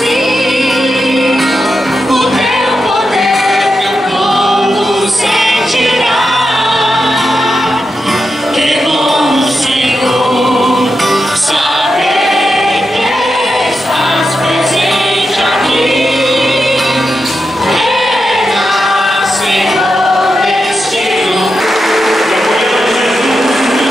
see.